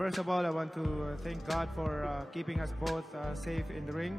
first of all, I want to uh, thank God for uh, keeping us both uh, safe in the ring.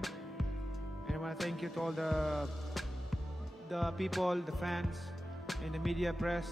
And I want to thank you to all the, the people, the fans, and the media press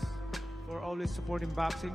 for always supporting boxing.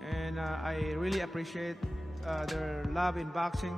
And uh, I really appreciate uh, their love in boxing.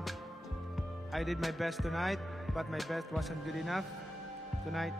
I did my best tonight, but my best wasn't good enough tonight.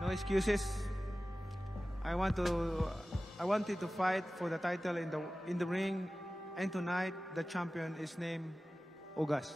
No excuses. I want to I wanted to fight for the title in the in the ring and tonight the champion is named Ugas.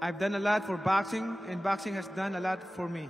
I've done a lot for boxing and boxing has done a lot for me.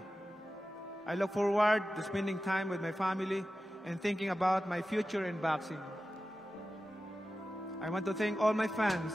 I look forward to spending time with my family and thinking about my future in boxing. I want to thank all my fans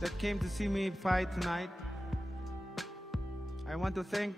that came to see me fight tonight. I want to thank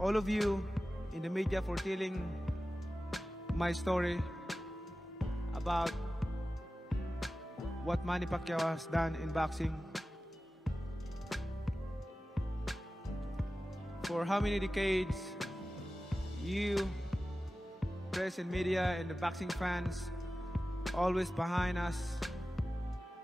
all of you in the media for telling my story about what Manny Pacquiao has done in boxing. For how many decades you, press and media and the boxing fans always behind us,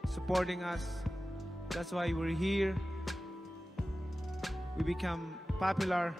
supporting us. That's why we're here. We become popular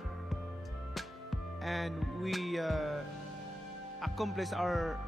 and we uh, accomplish our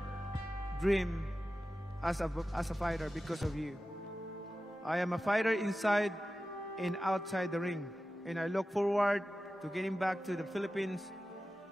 dream as a, as a fighter because of you. I am a fighter inside and outside the ring, and I look forward to getting back to the Philippines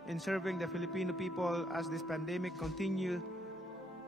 and serving the Filipino people as this pandemic continues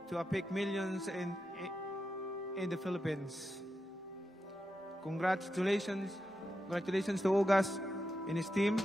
to affect millions in, in the Philippines. Congratulations, congratulations to Ugas and his team.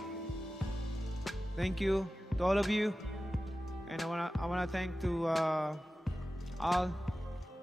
Thank you to all of you. And I wanna I wanna thank to uh, Al,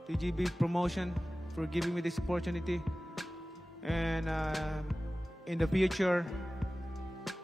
TGB Promotion for giving me this opportunity. And uh, in the future,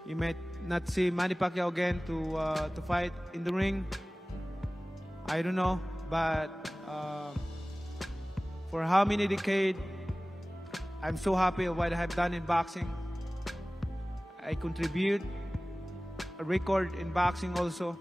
you may not see Manny Pacquiao again to uh, to fight in the ring. I don't know, but um, for how many decades, I'm so happy of what I have done in boxing. I contribute a record in boxing also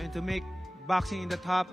and to make boxing in the top,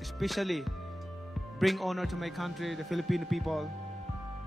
especially bring honor to my country, the Filipino people.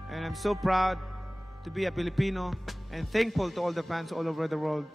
And I'm so proud to be a Filipino and thankful to all the fans all over the world.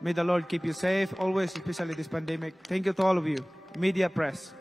May the Lord keep you safe, always, especially this pandemic. Thank you to all of you. Media press.